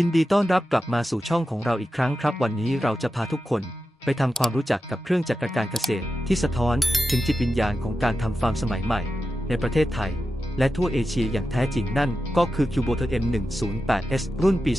ยินดีต้อนรับกลับมาสู่ช่องของเราอีกครั้งครับ วันนี้เราจะพาทุกคนไปทำความรู้จักกับเครื่องจักรการเกษตร ที่สะท้อนถึงจิตวิญญาณของการทำฟาร์มสมัยใหม่ ในประเทศไทย และทั่วเอเชียอย่างแท้จริงนั่น ก็คือ c u b o t M 108S รุ่นปี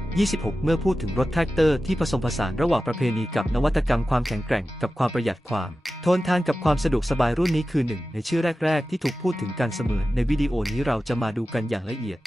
2026 เมื่อพูดถึงรถแทรกเตอร์ที่ผสมผสานระหว่างประเพณีกับนวัตกรรมความแข็งแกร่งกับความประหยัดความทนทานกับความสะดวกสบายรุ่นนี้คือหนึ่งในชื่อแรก ๆ ที่ถูกพูดถึงกันเสมอในวิดีโอนี้เราจะมาดูกันอย่างละเอียด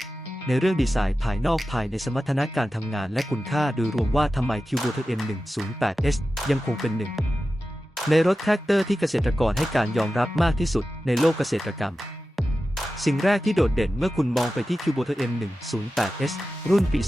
ในเรื่องดีไซน์ภายนอกภายในสมรรถนะการทำงานและคุณค่าโดยรวมว่าทำไม c u b o t M 108S ยังคงเป็นหนึ่ง ในรถแทรกเตอร์ที่เกษตรกรให้การยอมรับมากที่สุดในโลกเกษตรกรรม สิ่งแรกที่โดดเด่นเมื่อคุณมองไปที่ c u b o t M 108S รุ่นปี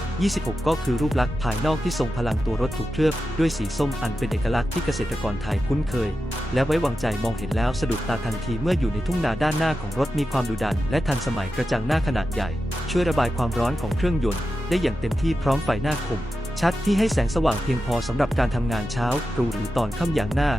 2026 ก็คือรูปลักษณ์ภายนอกที่ทรงพลังตัวรถถูกเคลือบด้วยสีส้มอันเป็นเอกลักษณ์ที่เกษตรกรไทยคุ้นเคย และไว้วางใจมองเห็นแล้วสะดุดตาทันทีเมื่ออยู่ในทุ่งนาด้านหน้าของรถมีความดุดัน และทันสมัยกระจังหน้าขนาดใหญ่ ช่วยระบายความร้อนของเครื่องยนต์ได้อย่างเต็มที่พร้อมไฟหน้าคม ชัดที่ให้แสงสว่างเพียงพอสำหรับการทำงานเช้าตรู่หรือตอนค่ำอย่างหน้า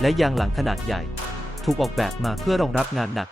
และยางหลังขนาดใหญ่ ถูกออกแบบมาเพื่อรองรับงานหนัก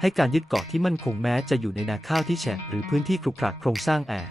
ให้การยึดเกาะที่มั่นคงแม้จะอยู่ในนาข้าวที่แฉะหรือพื้นที่ครุขระโครงสร้างแอร์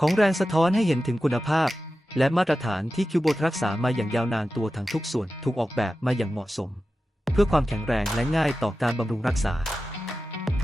ของแรงสะท้อนให้เห็นถึงคุณภาพ และมาตรฐานที่คิวโบรักษามาอย่างยาวนานตัวทั้งทุกส่วนถูกออกแบบมาอย่างเหมาะสม เพื่อความแข็งแรงและง่ายต่อการบำรุงรักษา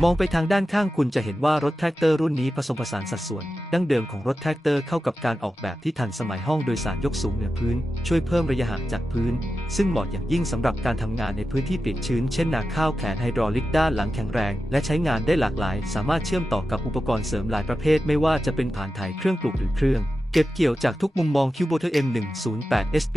มองไปทางด้านข้างคุณจะเห็นว่ารถแทรกเตอร์รุ่นนี้ผสมผสานสัดส่วน ดั้งเดิมของรถแทรกเตอร์เข้ากับการออกแบบที่ทันสมัยห้องโดยสารยกสูงเหนือพื้น ช่วยเพิ่มระยะห่างจากพื้น ซึ่งเหมาะอย่างยิ่งสำหรับการทำงานในพื้นที่เปียกชื้น เช่นนาข้าวแขนไฮดรอลิกด้านหลังแข็งแรง และใช้งานได้หลากหลาย สามารถเชื่อมต่อกับอุปกรณ์เสริมหลายประเภท ไม่ว่าจะเป็นผ่านถ่ายเครื่องปลูกหรือเครื่องเก็บเกี่ยวจากทุกมุมมอง q b o t M 108 SP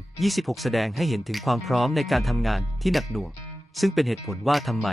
2026 แสดงให้เห็นถึงความพร้อมในการทำงานที่หนักหน่วง ซึ่งเป็นเหตุผลว่าทำไม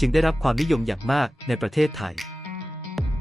จึงได้รับความนิยมอย่างมากในประเทศไทย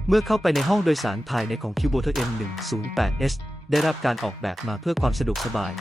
เมื่อเข้าไปในห้องโดยสารภายในของ c u b o t M 108S ได้รับการออกแบบมาเพื่อความสะดวกสบาย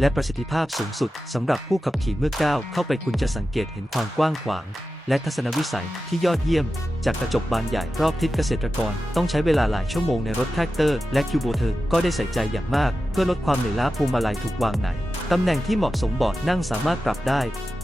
และประสิทธิภาพสูงสุดสำหรับผู้ขับขี่เมื่อก้าวเข้าไปคุณจะสังเกตเห็นความกว้างขวาง และทัศนวิสัยที่ยอดเยี่ยม จากกระจกบานใหญ่รอบทิศเกษตรกร ต้องใช้เวลาหลายชั่วโมงในรถแทรกเตอร์และคิวโบเทอร์ก็ได้ใส่ใจอย่างมาก เพื่อลดความเหนื่อยล้าพวงมาลัยถูกวางไหน ตำแหน่งที่เหมาะสมเบาะนั่งสามารถปรับได้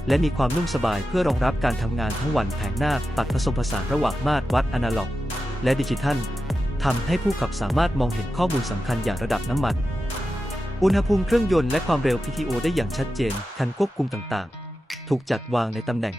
และมีความนุ่มสบายเพื่อรองรับการทำงานทั้งวันแผงหน้าปัดผสมผสานระหว่างมาตรวัดอนาล็อก และดิจิทัลทำให้ผู้ขับสามารถมองเห็นข้อมูลสำคัญอย่างระดับน้ำมัน อุณหภูมิเครื่องยนต์และความเร็ว PTO ได้อย่างชัดเจนคันควบคุมต่างๆ ถูกจัดวางในตำแหน่ง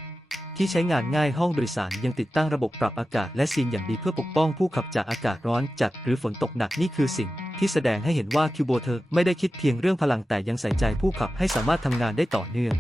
ที่ใช้งานง่ายห้องโดยสารยังติดตั้งระบบปรับอากาศและซีนอย่างดีเพื่อปกป้องผู้ขับจากอากาศร้อนจัดหรือฝนตกหนักนี่คือสิ่ง ที่แสดงให้เห็นว่าคิวโบเธอไม่ได้คิดเพียงเรื่องพลังแต่ยังใส่ใจผู้ขับให้สามารถทำงานได้ต่อเนื่อง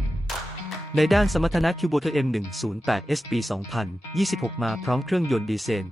ในด้านสมรรถนะคิวโบเทอร์ M108S ปี 2026 มาพร้อมเครื่องยนต์ดีเซล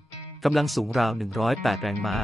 กำลังสูงราว 108 แรงม้า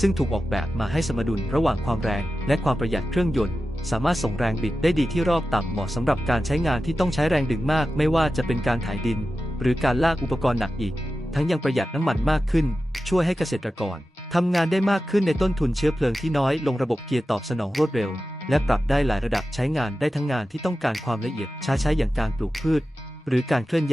ซึ่งถูกออกแบบมาให้สมดุลระหว่างความแรงและความประหยัดเครื่องยนต์ สามารถส่งแรงบิดได้ดีที่รอบต่ำเหมาะสำหรับการใช้งานที่ต้องใช้แรงดึงมาก ไม่ว่าจะเป็นการถ่ายดิน หรือการลากอุปกรณ์หนักอีก ทั้งยังประหยัดน้ำมันมากขึ้น ช่วยให้เกษตรกรทำงานได้มากขึ้นในต้นทุนเชื้อเพลิงที่น้อยลงระบบเกียร์ตอบสนองรวดเร็ว และปรับได้หลายระดับใช้งานได้ทั้งงานที่ต้องการความละเอียดช้าใช้อย่างการปลูกพืช หรือการเคลื่อน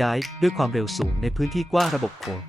ย้ายด้วยความเร็วสูงในพื้นที่กว้างระบบโคด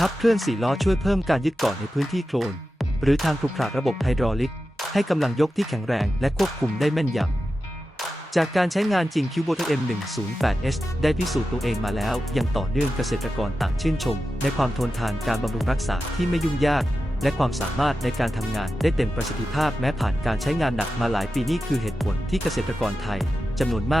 ฮับเคลื่อนสี่ล้อช่วยเพิ่มการยึดเกาะในพื้นที่โคลนหรือทางครุขระระบบไฮดรอลิก ให้กำลังยกที่แข็งแรงและควบคุมได้แม่นยำ จากการใช้งานจริง q b o t M 108S ได้พิสูจน์ตัวเองมาแล้ว อย่างต่อเนื่องเกษตรกรต่างชื่นชม ในความทนทานการบำรุงรักษาที่ไม่ยุ่งยาก และความสามารถในการทำงานได้เต็มประสิทธิภาพแม้ผ่านการใช้งานหนักมาหลายปีนี่คือเหตุผลที่เกษตรกรไทยจำนวนมา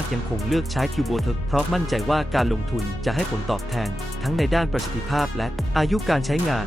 กยังคงเลือกใช้คิวโบเทเพราะมั่นใจว่าการลงทุนจะให้ผลตอบแทน ทั้งในด้านประสิทธิภาพและอายุการใช้งาน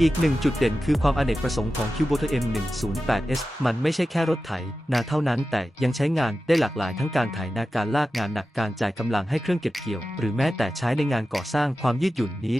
อีกหนึ่งจุดเด่นคือความอเนกประสงค์ของ q b o t M 108S มันไม่ใช่แค่รถไถนาเท่านั้นแต่ยังใช้งานได้หลากหลายทั้งการไถนาการลากงานหนักการจ่ายกำลังให้เครื่องเก็บเกี่ยว หรือแม้แต่ใช้ในงานก่อสร้างความยืดหยุ่นนี้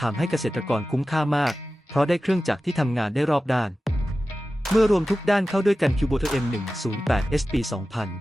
ทำให้เกษตรกรคุ้มค่ามาก เพราะได้เครื่องจักรที่ทำงานได้รอบด้าน เมื่อรวมทุกด้านเข้าด้วยกัน q b o t M 108 SP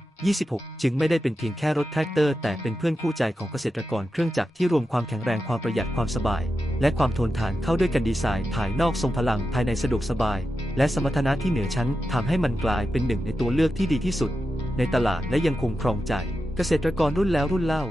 2026 จึงไม่ได้เป็นเพียงแค่รถแทรกเตอร์ แต่เป็นเพื่อนคู่ใจของเกษตรกรเครื่องจักรที่รวมความแข็งแรงความประหยัดความสบาย และความทนทานเข้าด้วยกันดีไซน์ภายนอกทรงพลังภายในสะดวกสบาย และสมรรถนะที่เหนือชั้นทำให้มันกลายเป็นหนึ่งในตัวเลือกที่ดีที่สุด ในตลาดและยังคงครองใจ เกษตรกรรุ่นแล้วรุ่นเล่า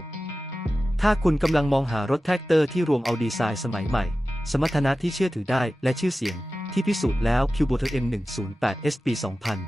ถ้าคุณกำลังมองหารถแท็กเตอร์ที่รวมเอาดีไซน์สมัยใหม่ สมรรถนะที่เชื่อถือได้และชื่อเสียง ที่พิสูจน์แล้ว q b o t M 108 SP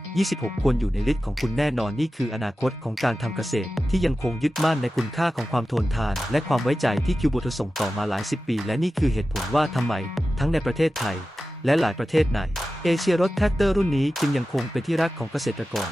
2026 ควรอยู่ในลิสต์ของคุณแน่นอนนี่คืออนาคตของการทำเกษตร ที่ยังคงยึดมั่นในคุณค่าของความทนทาน และความไว้ใจที่ q b o t ส่งต่อมาหลายสิบปี และนี่คือเหตุผลว่าทำไม ทั้งในประเทศไทย และหลายประเทศในเอเชียรถแท็กเตอร์รุ่นนี้จึงยังคงเป็นที่รักของเกษตรกร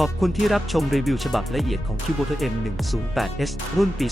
ขอบคุณที่รับชมรีวิวฉบับละเอียดของ q b o t M108S รุ่นปี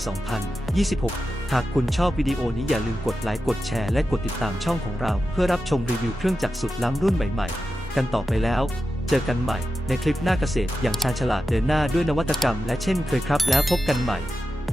2026 หากคุณชอบวิดีโอนี้อย่าลืมกดไลค์ กดแชร์ และกดติดตามช่องของเรา เพื่อรับชมรีวิวเครื่องจักรสุดล้ำรุ่นใหม่ๆ กันต่อไปแล้ว เจอกันใหม่ในคลิปหน้าเกษตรอย่างชาญฉลาดเดินหน้าด้วยนวัตกรรม และเช่นเคยครับแล้วพบกันใหม่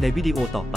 ในวิดีโอต่อไป